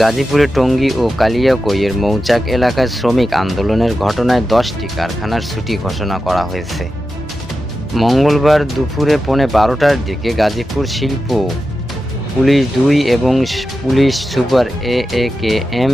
গাজীপুরে টঙ্গী ও কালিয়াকৈয়ের মৌচাক এলাকায় শ্রমিক আন্দোলনের ঘটনায় দশটি কারখানার ছুটি ঘোষণা করা হয়েছে। মঙ্গলবার দুপুরে পৌনে বারোটার দিকে গাজীপুর শিল্প, পুলিশ দুই এবং police super A A K M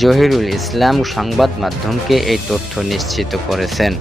Jahirul Islam সংবাদ মাধ্যমকে এই তথ্য নিশ্চিত করেছেন।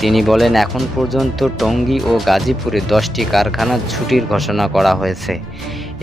তিনি বলেন, এখন পর্যন্ত টঙ্গী ও গাজীপুরে দশটি কারখানার ছুটির ঘোষণা করা হয়েছে।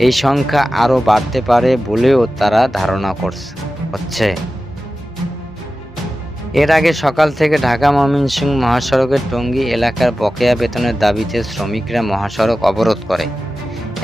এই সংখ্যা আরও বাড়তে পারে বলেও তারা ধারণা করছে হচ্ছে। এর আগে সকাল থেকে ঢাকা ময়মনসিংহ মহাসড়কের টঙ্গী এলাকার বকেয়া বেতনের দাবিতে শ্রমিকরা মহাসড়ক অবরোধ করে।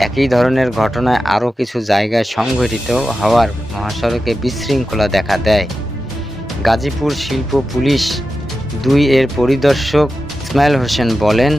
একই ধরনের ঘটনায় আরও কিছু জায়গায় সংঘটিত হওয়ার মহাসড়কে বিশৃঙ্খলা দেখা দেয়। গাজীপুর শিল্প পুলিশ দুই এর পরিদর্শক ইসমাইল হোসেন বলেন,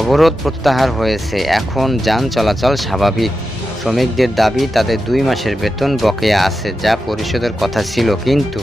অবরোধ প্রত্যাহার হয়েছে, এখন যান চলাচল স্বাভাবিক। শ্রমিকদের দাবি তাদের দুই মাসের বেতন বকেয়া আছে, যা পরিশোধের কথা ছিল, কিন্তু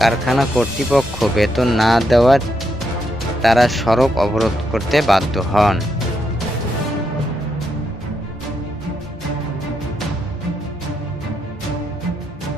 কারখানা কর্তৃপক্ষ বেতন না দেওয়ার তারা সড়ক অবরোধ করতে বাধ্য হন।